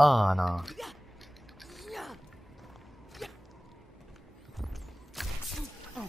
آه، أنا.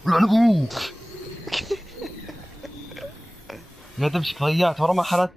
لعن أبوك يا تمشي ضيعت ورا ما حرت